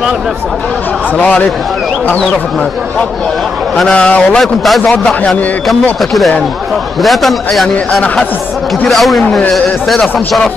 نفسك. السلام عليكم. احمد رفعت معاك أنا والله كنت عايز أوضح يعني كام نقطة كده يعني. بداية يعني أنا حاسس كتير قوي إن السيد عصام شرف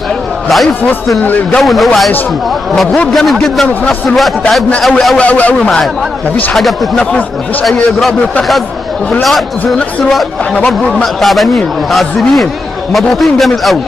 ضعيف وسط الجو اللي هو عايش فيه. مضغوط جامد جدا وفي نفس الوقت تعبنا قوي قوي قوي قوي معاه. مفيش حاجة بتتنفذ مفيش أي إجراء بيتخذ. وفي الوقت في نفس الوقت إحنا برضه تعبانين متعذبين مضغوطين جامد قوي.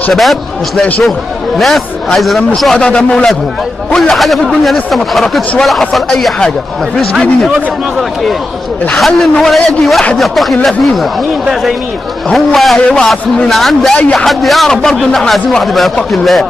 شباب مش لاقي شغل. ناس عايزة دم شهداء دم أولادهم. كل حاجة في الدنيا لسه ما اتحركتش ولا حصل أي حاجة. مفيش جديد. وجهة نظرك إيه؟ الحل إن هو لا يجي واحد يتقي الله فينا. مين بقى زي مين؟ هو هيوعى من عند أي حد يعرف برضه إن إحنا عايزين واحد يبقى يتقي الله.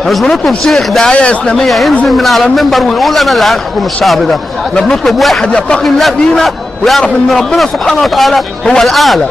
إحنا مش بنطلب شيخ داعيه إسلامية ينزل من على المنبر ويقول أنا اللي هحكم الشعب ده. إحنا بنطلب واحد يتقي الله فينا ويعرف إن ربنا سبحانه وتعالى هو الأعلى.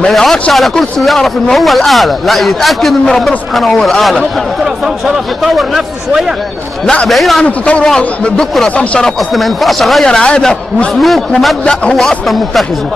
ما يقعدش على كرسي ويعرف ان هو الاعلى لا يتأكد ان ربنا سبحانه هو الاعلى ممكن الدكتور عصام شرف يطور نفسه شوية؟ لا بعيد عن التطور هو الدكتور عصام شرف. أصل ما ينفعش أغير عادة وسلوك ومبدأ هو أصلا متخذه.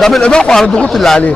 ده بالإضافة على الضغوط اللي عليه.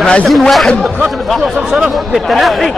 إحنا عايزين واحد بتخاطب الدكتور عصام شرف بالتنحي.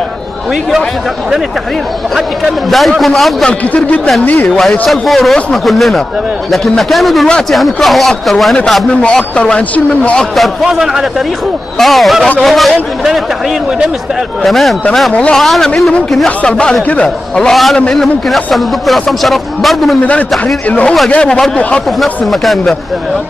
ويجي يقف في ميدان التحرير وحد يكمل ده. يكون أفضل كتير جدا ليه وهيتشال فوق رؤوسنا كلنا. لكن مكانه دلوقتي هنكرهه أكتر وهنتعب منه أكتر وهنشيل منه أكتر. حفاظا على تاريخه. آه هو والله- ينزل ميدان التحرير ويتم استقالته. تمام تمام. والله أعلم إيه اللي ممكن يحصل بعد كده. الله أعلم إيه اللي ممكن يحصل للدكتور عصام شرف برضه من ميدان التحرير اللي هو جابه برضه وحطه في نفس المكان ده.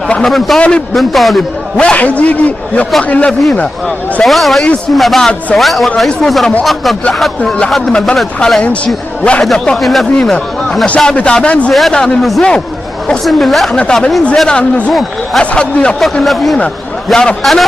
فإحنا بنطالب بنطالب واحد يجي يتقي الله فينا سواء رئيس فيما بعد سواء رئيس وزراء مؤقت لحد لحد ما البلد حالها يمشي واحد يتقي الله فينا. إحنا شعب تعبان زيادة عن اللزوم. أقسم بالله إحنا تعبانين زيادة عن اللزوم. عايز حد يتقي الله فينا. يعرف أنا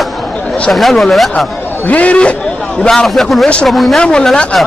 شغال ولا لأ؟ غيري يبقى يعرف ياكل ويشرب وينام ولا لأ؟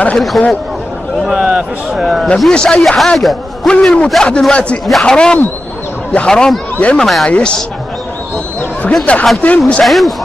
أنا خريج حقوق. وما فيش مفيش أي حاجة. كل المتاح دلوقتي يا حرام يا حرام يا إما ما يعيش. في كلتا الحالتين مش هينفع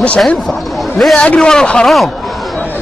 مش هينفع. ليه أجري ورا الحرام؟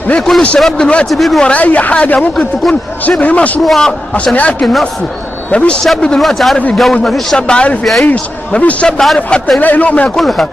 ليه كل الشباب دلوقتي بيجري ورا أي حاجة؟ ممكن تكون شبه مشروعة عشان يأكل نفسه. مفيش شاب دلوقتي عارف يتجوز مفيش شاب عارف يعيش مفيش شاب عارف حتى يلاقي لقمة ياكلها.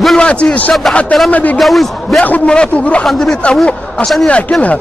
دلوقتي الشاب حتى لما بيتجوز بياخد مراته وبيروح عند بيت أبوه عشان يأكلها.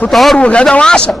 فطار وغدا وعشاء.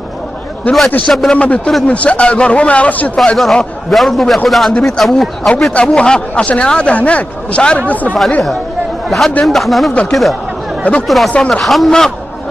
دلوقتي الشاب لما بيطرد من شقة إيجار هو ما يعرفش يدفع إيجارها بيرده بياخدها عند بيت أبوه أو بيت أبوها عشان يقعدها هناك مش عارف يصرف عليها. لحد إمتى إحنا هنفضل كده؟ يا دكتور عصام ارحمنا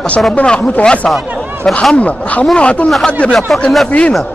عشان ربنا رحمته واسعة. ارحمنا ارحمونا وهاتوا لنا حد بيتقي الله فينا.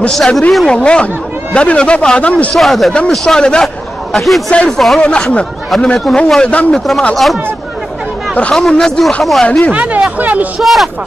مش قادرين والله. ده بالإضافة على دم الشهداء. دم الشهداء ده أكيد ساير في عروقنا إحنا قبل ما يكون هو دم اترمى على الأرض. ارحموا الناس دي وارحموا أهاليهم. أنا يا أخويا مش شرفة.